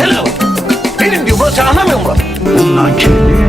Oğlum. Benim diyor burası anlamıyor musun? Bundan kirli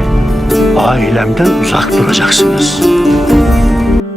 ailemden uzak duracaksınız.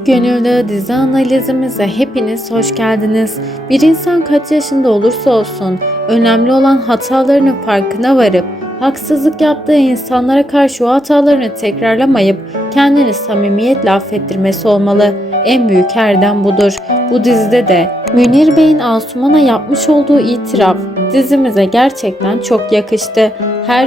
Gönüllü dizi analizimize hepiniz hoş geldiniz. Bir insan kaç yaşında olursa olsun önemli olan hatalarının farkına varıp haksızlık yaptığı insanlara karşı o hatalarını tekrarlamayıp kendini samimiyetle affettirmesi olmalı. En büyük erdem budur. Bu dizide de Münir Bey'in Asuman'a yapmış olduğu itiraf dizimize gerçekten çok yakıştı. Her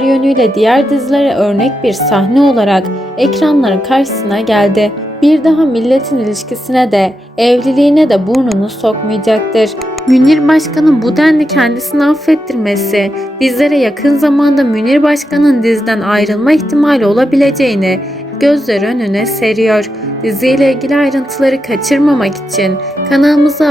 yönüyle diğer dizilere örnek bir sahne olarak ekranların karşısına geldi bir daha milletin ilişkisine de evliliğine de burnunu sokmayacaktır. Münir Başkan'ın bu denli kendisini affettirmesi bizlere yakın zamanda Münir Başkan'ın diziden ayrılma ihtimali olabileceğini gözler önüne seriyor. Diziyle ilgili ayrıntıları kaçırmamak için kanalımıza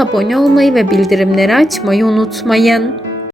abone olmayı ve bildirimleri açmayı unutmayın.